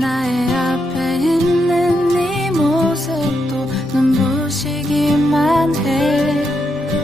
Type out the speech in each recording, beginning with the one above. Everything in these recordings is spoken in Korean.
나의 앞에 있는 네 모습도 눈부시기만 해.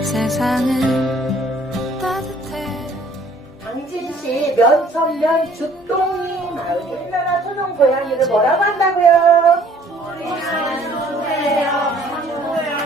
세상은 따뜻해. 당진시 면선면 죽동이 마을 우리나라 소년 고양이를 뭐라고 한다고요? 우리나라 소고양 소고양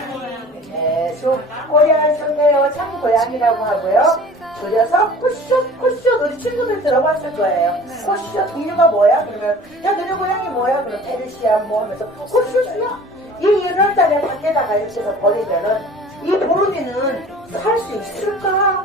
네, 소고양 소고양 참 고양이라고 하고요. 줄여서 쿠쇼, 쿠쇼 우리 친구들 들어봤을 거예요. 쿠쇼 종류가 뭐야? 그러면 야 너네 고양이 뭐야? 그럼 페르시아 뭐 하면서 쿠쇼야? 이 이럴 달에 밖에다가 이렇게 해서 버리면은 이 보름이는 살 수 있을까?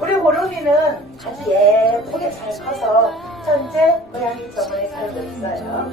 우리 호lum이는 아주 예쁘게 잘 커서 현재 고양이 정원에 살고 있어요.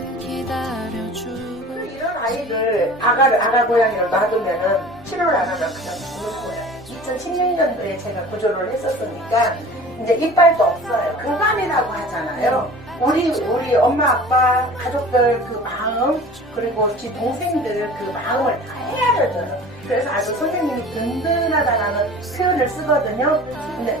이런 아이를 아가를 아가 고양이를 놔두면은 치료를 안 하면 그냥 죽을 거예요. 2016년도에 제가 구조를 했었으니까 이제 이빨도 없어요. 근감이라고 하잖아요. 우리 우리 엄마 아빠 가족들 그 마음 그리고 지 동생들 그 마음을 다 헤아려줘요. 그래서 아주 선생님이 든든하다라는 표현을 쓰거든요. 근데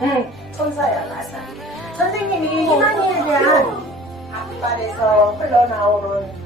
응 천사야 맞아. 선생님이 희망에 대한 앞발에서 흘러나오는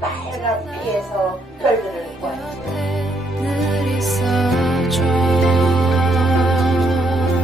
피에서 별들을 보았죠. 늘 있어줘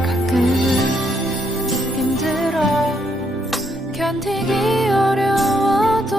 가끔은 힘들어 견디기 어려워도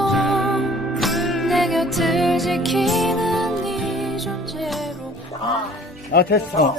내 곁을 지키는 네 존재로 아 됐어.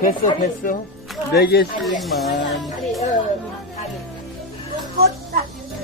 됐어 됐어. 네 개씩만.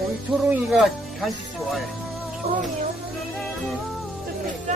우리 토롱이가 간식 좋아해. 토롱이요?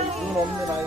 눈 없는 아이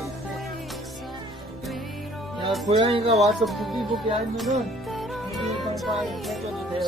야 고양이가 와서 부기부기 하면은 부기 방방 해줘도 돼요.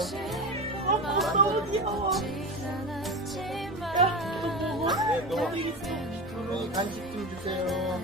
네, 너 토롱이 간식 좀 주세요.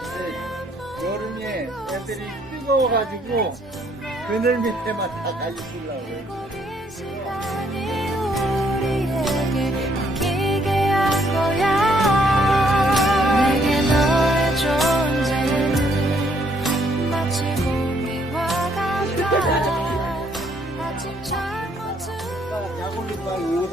이제 여름에 애들이 뜨거워가지고 그늘 밑에만 다 가지고 시간이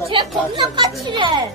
쟤 겁나 까칠해.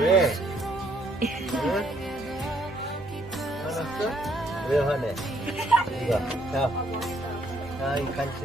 왜? 왜? 화났어? 왜 화내? 이거 자, 자, 이 간식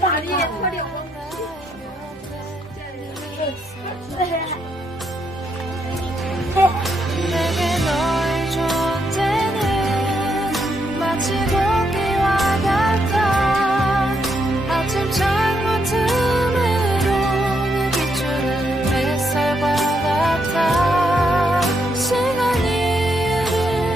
다리에 털이 없어.